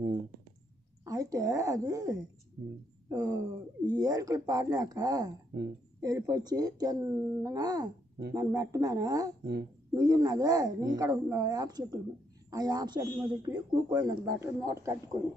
ఉమ్, అయితే అది ఈ ఏలుకలు పాడినాక వెళ్ళిపోయి తిన్నగా మన మెట్ట మీద నువ్వు ఉన్నదే నీ ఇక్కడ యాప చెట్టు. ఆ యాప చెట్టు మీదకి కూకోయినది బట్టలు మూట కట్టుకొని.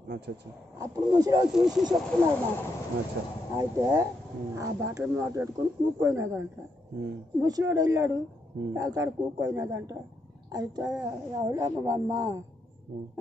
అప్పుడు ముసలి చూసి చెప్తున్నారు నాకు అయితే ఆ బట్టలు మూట పెట్టుకొని కూకోయినదంట. ముసలోడు వెళ్ళాడు. వెళ్తాడు కూకోయినదంట. అయితే ఎవరమ్మ ఉమ్,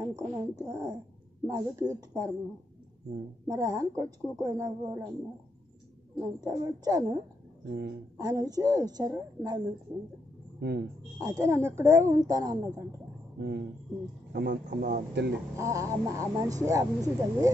అనుకుని అంటే మాది కీర్తిపరము ఉమ్, మరి ఆయనకు వచ్చి కూకోయిన వాళ్ళమ్మ అంతే వచ్చాను. ఆయన వచ్చి సరే నా మీకు అయితే నేను ఇక్కడే ఉంటాను అన్నదంట. ఆ మనిషి ఆ మనిషి తల్లి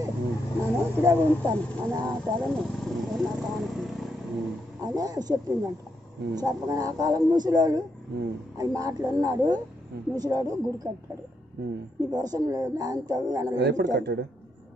నేను ఇక్కడే ఉంటాను. మన తలని నా అని చెప్పిందంట. చెప్పగానే ఆ కాలం ముసలోడు అని మాట్లాడినాడు ముసలోడు గుడి కట్టాడు. ఈ వర్షం లేదు ఎప్పుడు కట్టాడు?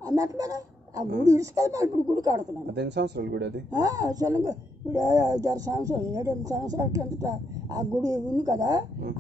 ఆ మెట్ట మీద? ఆ గుడి ఇసుకది మళ్ళీ ఇప్పుడు గుడి కడుతున్నాను అది ఎన్ని సంవత్సరాలు కూడా అది? అసలు ఇప్పుడు ఐదారు సంవత్సరాలు ఏడెనిమిది సంవత్సరాల కిందట ఆ గుడి ఉంది కదా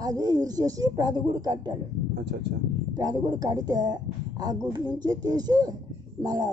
అది ఇరిచేసి పెద్ద గుడి కట్టాడు. అచ్చా పెద్ద గుడి కడితే ఆ గుడి నుంచి తీసి మళ్ళా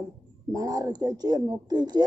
మనారు తెచ్చి మొక్కించి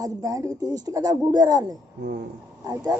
అది బయటకు తీస్తే కదా గుడి రాలి. అయితే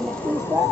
మొక్కిస్తే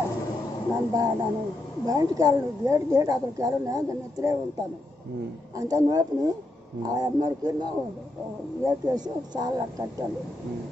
నన్ను బా- నన్ను బయటికి వెళ్ళను. గేట్ గేట్ అక్కడికి వెళ్ళను. నేను ఇక్కడే ఉంటాను. అంత నేపుని ఆ అమ్మరికి వేకేసి చాలా కట్టాను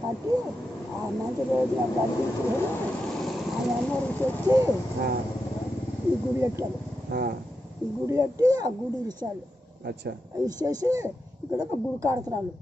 కట్టి ఆ మంచి రోజున కట్టించి ఆ అమ్మరికి తెచ్చి ఆ, ఈ గుడి పెట్టాను ఆ, ఈ గుడి కట్టి ఆ గుడి ఇరిచాలి అచ్చా. ఇరిచేసి ఇక్కడ ఒక గుడి కడుతున్నాను.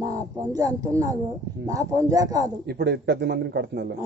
మా పొంజ ఎంత ఉన్నారు నా పొంజే కాదు. ఇప్పుడు పెద్ద మందిని కడుతున్నారు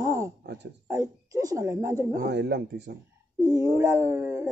అచ్చా ఆ, వెళ్ళాం తీసాం. ఈ ఊళ్ళో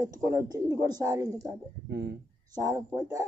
ఎత్తుకొని వచ్చింది కూడా సాలింది కాదు ఉమ్, సాలకపోతే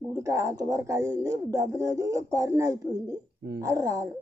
గుడికి అంతవరకు అయ్యింది డబ్బునేది కరుణ అయిపోయింది. అది రాలు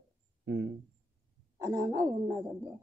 అనగా ఉన్నదబ్బా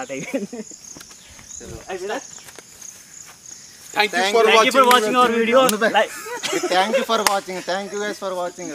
साथ ही thank you for watching for watching our video thank you for watching thank you guys for watching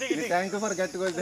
thank you for get together